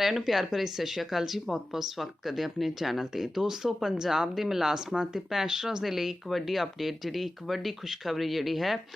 ਸਾਰਿਆਂ ਨੂੰ ਪਿਆਰ ਭਰੀ ਸਤਿ ਸ਼੍ਰੀ ਅਕਾਲ ਜੀ ਬਹੁਤ-ਬਹੁਤ ਸਵਾਗਤ ਕਰਦੇ ਹਾਂ ਆਪਣੇ ਚੈਨਲ ਤੇ। ਦੋਸਤੋ, ਪੰਜਾਬ ਦੇ ਮੁਲਾਜ਼ਮਾਂ ਤੇ ਪੈਨਸ਼ਨਰਸ ਦੇ ਲਈ ਇੱਕ ਵੱਡੀ ਅਪਡੇਟ ਜਿਹੜੀ, ਇੱਕ ਵੱਡੀ ਖੁਸ਼ਖਬਰੀ ਜਿਹੜੀ ਹੈ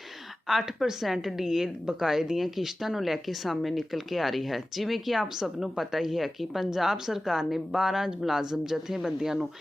8% ਡੀਏ ਬਕਾਏ ਦੀਆਂ ਕਿਸ਼ਤਾਂ ਨੂੰ ਲੈ ਕੇ ਸਾਹਮਣੇ ਨਿਕਲ ਕੇ ਆ ਰਹੀ ਹੈ। ਜਿਵੇਂ ਕਿ ਆਪ ਸਭ ਨੂੰ ਪਤਾ ਹੀ ਹੈ ਕਿ ਪੰਜਾਬ ਸਰਕਾਰ ਨੇ 12 ਮੁਲਾਜ਼ਮ ਜਥੇਬੰਦੀਆਂ ਨੂੰ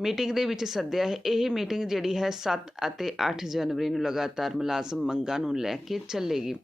ਮੀਟਿੰਗ ਦੇ ਵਿੱਚ ਸੱਦਿਆ ਹੈ। ਇਹ ਮੀਟਿੰਗ ਜਿਹੜੀ ਹੈ 7 ਅਤੇ 8 ਜਨਵਰੀ ਨੂੰ ਲਗਾਤਾਰ ਮੁਲਾਜ਼ਮ ਮੰਗਾਂ ਨੂੰ ਲੈ ਕੇ ਚੱਲੇਗੀ।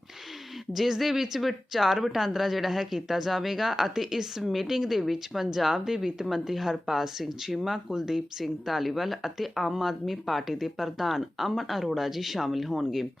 ਜਿਸ ਦੇ ਵਿੱਚ ਵ- ਚਾਰ ਵਟਾਂਦਰਾ ਜਿਹੜਾ ਹੈ ਕੀਤਾ ਜਾਵੇਗਾ ਅਤੇ ਇਸ ਮੀਟਿੰਗ ਦੇ ਵਿੱਚ ਪੰਜਾਬ ਦੇ ਵਿੱਤ ਮੰਤਰੀ ਹਰਪਾਲ ਸਿੰਘ ਚੀਮਾ, ਕੁਲਦੀਪ ਸਿੰਘ ਧਾਲੀਵਾਲ ਅਤੇ ਆਮ ਆਦਮੀ ਪਾਰਟੀ ਦੇ ਪ੍ਰਧਾਨ ਅਮਨ ਅਰੋੜਾ ਜੀ ਸ਼ਾਮਿਲ ਹੋਣਗੇ।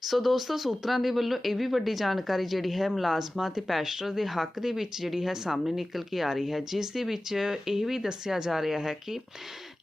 ਸੋ ਦੋਸਤੋ, ਸੂਤਰਾਂ ਦੇ ਵੱਲੋਂ ਇਹ ਵੀ ਵੱਡੀ ਜਾਣਕਾਰੀ ਜਿਹੜੀ ਹੈ ਮੁਲਾਜ਼ਮਾਂ ਤੇ ਪੈਸ਼ਨਰ ਦੇ ਹੱਕ ਦੇ ਵਿੱਚ ਜਿਹੜੀ ਹੈ ਸਾਹਮਣੇ ਨਿਕਲ ਕੇ ਆ ਰਹੀ ਹੈ। ਜਿਸ ਦੇ ਵਿੱਚ ਇਹ ਵੀ ਦੱਸਿਆ ਜਾ ਰਿਹਾ ਹੈ ਕਿ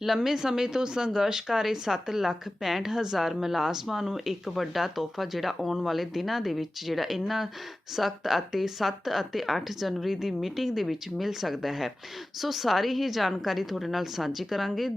ਲੰਮੇ ਸਮੇਂ ਤੋਂ ਸੰਘਰਸ਼ ਕਰ ਰਹੇ 7 ਲੱਖ 65 ਹਜ਼ਾਰ ਮੁਲਾਜ਼ਮਾਂ ਨੂੰ ਇੱਕ ਵੱਡਾ ਤੋਹਫਾ ਜਿਹੜਾ ਆਉਣ ਵਾਲੇ ਦਿਨਾਂ ਦੇ ਵਿੱਚ ਜਿਹੜਾ ਇਹਨਾਂ ਸਖਤ ਅਤੇ 7 ਅਤੇ 8 ਜਨਵਰੀ ਦੀ ਮੀਟਿੰਗ ਦੇ ਵਿੱਚ ਮਿਲ ਸਕਦਾ ਹੈ। ਸੋ ਸਾਰੀ ਹੀ ਜਾਣਕਾਰੀ ਤੁਹਾਡੇ ਨਾਲ ਸਾਂਝੀ ਕਰਾਂਗੇ।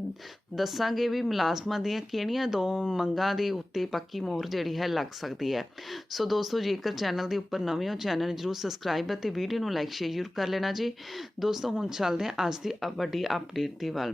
ਦੱਸਾਂਗੇ ਵੀ ਮੁਲਾਜ਼ਮਾਂ ਦੀਆਂ ਕਿਹੜੀਆਂ ਦੋ ਮੰਗਾਂ ਦੇ ਉੱਤੇ ਪੱਕੀ ਮੋਹਰ ਜਿਹੜੀ ਹੈ ਲੱਗ ਸਕਦੀ ਹੈ। ਸੋ ਦੋਸਤੋ, ਜੇਕਰ ਚੈਨਲ ਦੇ ਉੱਪਰ ਨਵੇਂ ਹੋ, ਚੈਨਲ ਜਰੂਰ ਸਬਸਕ੍ਰਾਈਬ ਅਤੇ ਵੀਡੀਓ ਨੂੰ ਲਾਈਕ, ਸ਼ੇਅਰ ਜ਼ਰੂਰ ਕਰ ਲੈਣਾ ਜੀ। ਦੋਸਤੋ, ਹੁਣ ਚੱਲਦੇ ਹਾਂ ਅੱਜ ਦੀ ਅ- ਵੱਡੀ ਅਪਡੇਟ ਦੇ ਵੱਲ।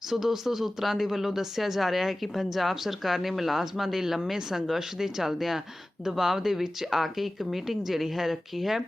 ਸੋ ਦੋਸਤੋ, ਸੂਤਰਾਂ ਦੇ ਵੱਲੋਂ ਦੱਸਿਆ ਜਾ ਰਿਹਾ ਹੈ ਕਿ ਪੰਜਾਬ ਸਰਕਾਰ ਨੇ ਮੁਲਾਜ਼ਮਾਂ ਦੇ ਲੰਮੇ ਸੰਘਰਸ਼ ਦੇ ਚੱਲਦਿਆਂ ਦਬਾਅ ਦੇ ਵਿੱਚ ਆ ਕੇ ਇੱਕ ਮੀਟਿੰਗ ਜਿਹੜੀ ਹੈ ਰੱਖੀ ਹੈ।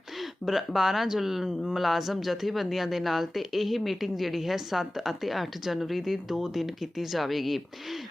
ਬਰ- 12 ਜੁਲ, ਮੁਲਾਜ਼ਮ ਜਥੇਬੰਦੀਆਂ ਦੇ ਨਾਲ ਤੇ ਇਹ ਮੀਟਿੰਗ ਜਿਹੜੀ ਹੈ 7 ਅਤੇ 8 ਜਨਵਰੀ ਦੇ 2 ਦਿਨ ਕੀਤੀ ਜਾਵੇਗੀ।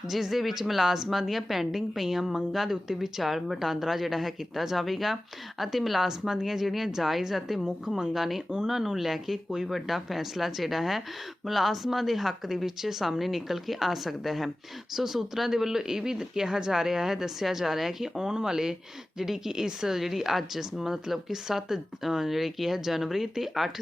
ਜਿਸ ਦੇ ਵਿੱਚ ਮੁਲਾਜ਼ਮਾਂ ਦੀਆਂ ਪੈਂਡਿੰਗ ਪਈਆਂ ਮੰਗਾਂ ਦੇ ਉੱਤੇ ਵਿਚਾਰ ਵਟਾਂਦਰਾ ਜਿਹੜਾ ਹੈ ਕੀਤਾ ਜਾਵੇਗਾ ਅਤੇ ਮੁਲਾਜ਼ਮਾਂ ਦੀਆਂ ਜਿਹੜੀਆਂ ਜਾਇਜ਼ ਅਤੇ ਮੁੱਖ ਮੰਗਾਂ ਨੇ, ਉਹਨਾਂ ਨੂੰ ਲੈ ਕੇ ਕੋਈ ਵੱਡਾ ਫੈਸਲਾ ਜਿਹੜਾ ਹੈ ਮੁਲਾਜ਼ਮਾਂ ਦੇ ਹੱਕ ਦੇ ਵਿੱਚ ਸਾਹਮਣੇ ਨਿਕਲ ਕੇ ਆ ਸਕਦਾ ਹੈ। ਸੋ ਸੂਤਰਾਂ ਦੇ ਵੱਲੋਂ ਇਹ ਵੀ ਕਿਹਾ ਜਾ ਰਿਹਾ ਹੈ, ਦੱਸਿਆ ਜਾ ਰਿਹਾ ਹੈ ਕਿ ਆਉਣ ਵਾਲੇ ਜਿਹੜੀ ਕਿ ਇਸ ਜਿਹੜੀ ਅੱਜ ਮਤਲਬ ਕਿ 7 ਜਿਹੜੀ ਕਿ ਹੈ, ਜਨਵਰੀ ਤੇ 8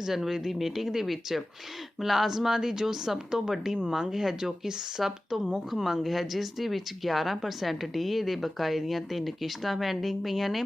ਜਨਵਰੀ ਦੀ ਮੀਟਿੰਗ ਦੇ ਵਿੱਚ ਮੁਲਾਜ਼ਮਾਂ ਦੀ ਜੋ ਸਭ ਤੋਂ ਵੱਡੀ ਮੰਗ ਹੈ, ਜੋ ਕਿ ਸਭ ਤੋਂ ਮੁੱਖ ਮੰਗ ਹੈ, ਜਿਸ ਦੇ ਵਿੱਚ 11% ਡੀਏ ਦੇ ਬਕਾਏ ਦੀਆਂ ਤਿੰਨ ਕਿਸ਼ਤਾਂ ਪੈਂਡਿੰਗ ਪਈਆਂ ਨੇ।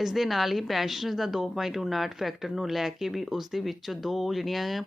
ਇਸ ਦੇ ਨਾਲ ਹੀ ਪੈਨਸ਼ਨਰਸ ਦਾ 2.59 ਫੈਕਟਰ ਨੂੰ ਲੈ ਕੇ ਵੀ ਉਸ ਦੇ ਵਿੱਚੋਂ ਦੋ ਜਿਹੜੀਆਂ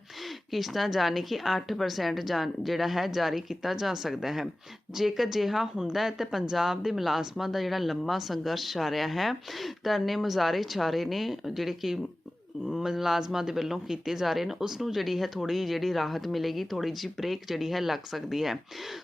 ਕਿਸ਼ਤਾਂ ਜਾਣੀ ਕਿ 8% ਜਾਨ ਜਿਹੜਾ ਹੈ, ਜਾਰੀ ਕੀਤਾ ਜਾ ਸਕਦਾ ਹੈ। ਜੇਕਰ ਜਿਹਾ ਹੁੰਦਾ ਹੈ, ਤੇ ਪੰਜਾਬ ਦੇ ਮੁਲਾਜ਼ਮਾਂ ਦਾ ਜਿਹੜਾ ਲੰਮਾ ਸੰਘਰਸ਼ ਆ ਰਿਹਾ ਹੈ, ਧਰਨੇ ਮੁਜ਼ਾਰੇ ਚਾਰੇ ਨੇ ਜਿਹੜੇ ਕਿ ਮੁਲਾਜ਼ਮਾਂ ਦੇ ਵੱਲੋਂ ਕੀਤੇ ਜਾ ਰਹੇ ਨੇ, ਉਸ ਨੂੰ ਜਿਹੜੀ ਹੈ ਥੋੜੀ ਜਿਹੜੀ ਰਾਹਤ ਮਿਲੇਗੀ ਥੋੜੀ ਜਿਹੀ ਬ੍ਰੇਕ ਜਿਹੜੀ ਹੈ, ਲੱਗ ਸਕਦੀ ਹੈ।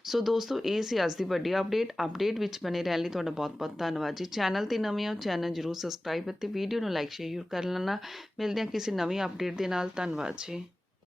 ਸੋ ਦੋਸਤੋ, ਇਹ ਸੀ ਅੱਜ ਦੀ ਵੱਡੀ ਅਪਡੇਟ ਅਪਡੇਟ ਵਿੱਚ ਬਨੇ ਰਹਿਣ ਲਈ ਤੁਹਾਡਾ ਬਹੁਤ ਬਹੁਤ ਧੰਨਵਾਦ ਜੀ। ਚੈਨਲ ਤੇ ਨਵੇਂ ਹੋ ਚੈਨਲ ਜਰੂਰ ਸਬਸਕ੍ਰਾਈਬ ਅਤੇ ਵੀਡੀਓ ਨੂੰ ਲਾਈਕ ਸ਼ੇਅਰ ਕਰ ਲੈਣਾ। ਮਿਲਦੇ ਹਾਂ ਕਿਸੇ ਨਵੀਂ ਅਪਡੇਟ ਦੇ ਨਾਲ। ਧੰਨਵਾਦ ਜੀ।